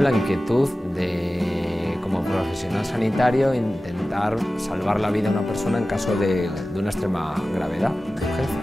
la inquietud de, como profesional sanitario, intentar salvar la vida de una persona en caso de, una extrema gravedad, de urgencia.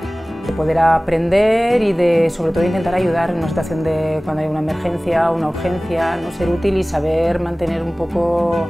De poder aprender y de sobre todo intentar ayudar en una situación de cuando hay una emergencia una urgencia, no ser útil y saber mantener un poco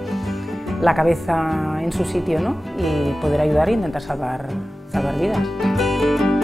la cabeza en su sitio ¿no? y poder ayudar e intentar salvar, salvar vidas.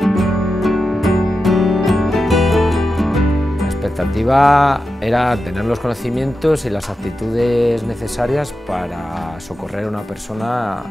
Expectativa era tener los conocimientos y las actitudes necesarias para socorrer a una persona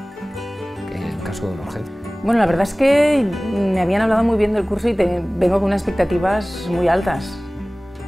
en caso de una urgencia. Bueno, la verdad es que me habían hablado muy bien del curso y te, vengo con unas expectativas muy altas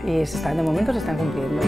y se están, de momento se están cumpliendo.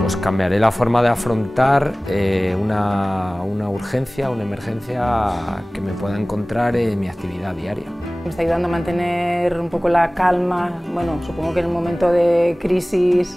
Pues cambiaré la forma de afrontar eh, una, una urgencia, una emergencia que me pueda encontrar en mi actividad diaria. Me está ayudando a mantener un poco la calma, bueno, supongo que en un momento de crisis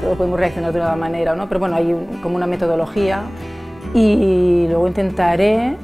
todos podemos reaccionar de una manera, ¿no? pero bueno, hay un, como una metodología y luego intentaré,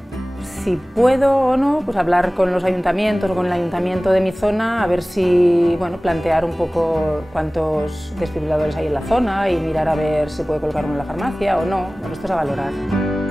si puedo o no, pues hablar con los ayuntamientos o con el ayuntamiento de mi zona a ver si, bueno, plantear un poco cuántos desfibriladores hay en la zona y mirar a ver si puede colocar uno en la farmacia o no. Bueno, esto es a valorar.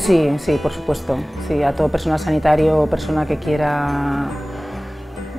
Sí, sí, por supuesto. Sí, a todo personal sanitario o persona que quiera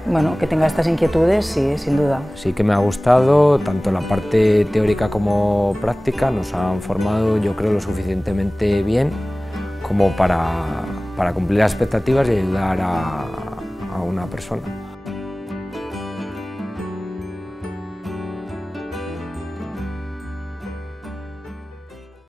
bueno, que tenga estas inquietudes, sí, sin duda. Sí que me ha gustado, tanto la parte teórica como práctica, nos han formado yo creo lo suficientemente bien como para, para cumplir las expectativas y ayudar a, a una persona.